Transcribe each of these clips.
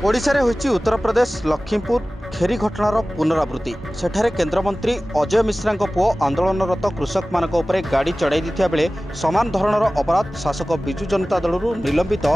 ଓଡ଼ିଶାରେ ହୋଇଛି ଉତ୍ତରପ୍ରଦେଶ ଲକ୍ଷ୍ମୀପୁର ଖେରି ଘଟଣାର ପୁନରାବୃତ୍ତି। ସେଠାରେ କେନ୍ଦ୍ରମନ୍ତ୍ରୀ ଅଜୟ ମିଶ୍ରାଙ୍କ ପୁଅ ଆନ୍ଦୋଳନରତ କୃଷକମାନଙ୍କ ଉପରେ ଗାଡ଼ି ଚଢ଼ାଇ ଦେଇଥିବା ବେଳେ ସମାନ ଧରଣର ଅପରାଧ ଶାସକ ବିଜୁ ଜନତା ଦଳରୁ ନିଲମ୍ବିତ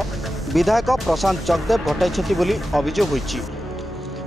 ବିଧାୟକ ପ୍ରଶାନ୍ତ ଜଗଦେବ ଘଟାଇଛନ୍ତି ବୋଲି ଅଭିଯୋଗ ହୋଇଛି।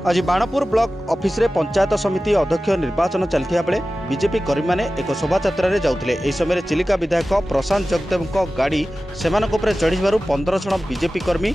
ଆଜି ବାଣପୁର ବ୍ଲକ ଅଫିସରେ ପଞ୍ଚାୟତ ସମିତି ଅଧ୍ୟକ୍ଷ ନିର୍ବାଚନ ଚାଲିଥିବା ବେଳେ ବିଜେପି କର୍ମୀମାନେ ଏକ ଶୋଭାଯାତ୍ରାରେ ଯାଉଥିଲେ। ଏହି ସମୟରେ ଚିଲିକା ବିଧାୟକ ପ୍ରଶାନ୍ତ ଜଗଦେବଙ୍କ ଗାଡ଼ି ସେମାନଙ୍କ ଉପରେ ଚଢ଼ିଯିବାରୁ ପନ୍ଦର ଜଣ ବିଜେପି କର୍ମୀ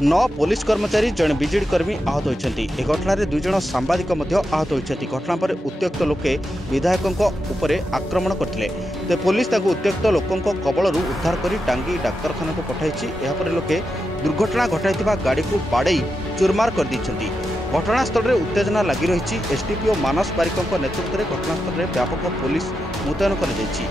ନଅ ପୋଲିସ କର୍ମଚାରୀ ଜଣେ ବିଜେଡି କର୍ମୀ ଆହତ ହୋଇଛନ୍ତି। ଏହି ଘଟଣାରେ ଦୁଇ ଜଣ ସାମ୍ବାଦିକ ମଧ୍ୟ ଆହତ ହୋଇଛନ୍ତି। ଘଟଣା ପରେ ଉତ୍ତ୍ୟକ୍ତ ଲୋକେ ବିଧାୟକଙ୍କ ଉପରେ ଆକ୍ରମଣ କରିଥିଲେ। ତେବେ ପୋଲିସ ତାଙ୍କୁ ଉତ୍ତ୍ୟକ୍ତ ଲୋକଙ୍କ କବଳରୁ ଉଦ୍ଧାର କରି ଟାଙ୍ଗି ଡାକ୍ତରଖାନାକୁ ପଠାଇଛି। ଏହାପରେ ଲୋକେ ଦୁର୍ଘଟଣା ଘଟାଇଥିବା ଗାଡ଼ିକୁ ବାଡ଼େଇ ଚୁରମାର କରିଦେଇଛନ୍ତି। ଘଟଣାସ୍ଥଳରେ ଉତ୍ତେଜନା ଲାଗି ରହିଛି। ଏସ୍ଡିପିଓ ମାନସ ବାରିକଙ୍କ ନେତୃତ୍ୱରେ ଘଟଣାସ୍ଥଳରେ ବ୍ୟାପକ ପୋଲିସ ମୁତୟନ କରାଯାଇଛି।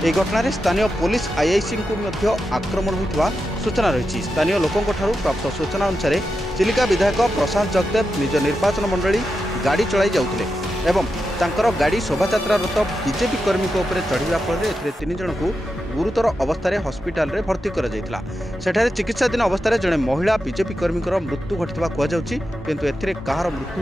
ଏହି ଘଟଣାରେ ସ୍ଥାନୀୟ ପୋଲିସ ଆଇଆଇସିଙ୍କୁ ମଧ୍ୟ ଆକ୍ରମଣ ହୋଇଥିବା ସୂଚନା ରହିଛି। ସ୍ଥାନୀୟ ଲୋକଙ୍କଠାରୁ ପ୍ରାପ୍ତ ସୂଚନା ଅନୁସାରେ ଚିଲିକା ବିଧାୟକ ପ୍ରଶାନ୍ତ ଜଗଦେବ ନିଜ ନିର୍ବାଚନ ମଣ୍ଡଳୀ ଗାଡ଼ି ଚଳାଇ ଯାଉଥିଲେ ଏବଂ ତାଙ୍କର ଗାଡ଼ି ଶୋଭାଯାତ୍ରାରତ ବିଜେପି କର୍ମୀଙ୍କ ଉପରେ ଚଢ଼ିବା ଫଳରେ ଏଥିରେ ତିନି ଜଣଙ୍କୁ ଗୁରୁତର ଅବସ୍ଥାରେ ହସ୍ପିଟାଲରେ ଭର୍ତ୍ତି କରାଯାଇଥିଲା। ସେଠାରେ ଚିକିତ୍ସାଧୀନ ଅବସ୍ଥାରେ ଜଣେ ମହିଳା ବିଜେପି କର୍ମୀଙ୍କର ମୃତ୍ୟୁ ଘଟିଥିବା କୁହାଯାଉଛି କିନ୍ତୁ ଏଥିରେ କାହାର ମୃତ୍ୟୁ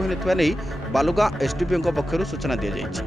ହୋଇନଥିବା ନେଇ ବାଲୁଗାଁ ଏସ୍ଡିପିଓଙ୍କ ପକ୍ଷରୁ ସୂଚନା ଦିଆଯାଇଛି।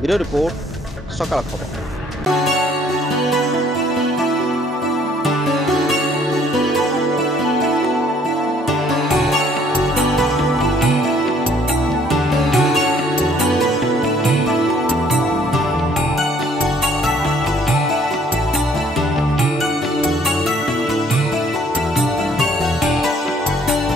ବ୍ୟୁରୋ ରିପୋର୍ଟ ସକାଳ ଖବର।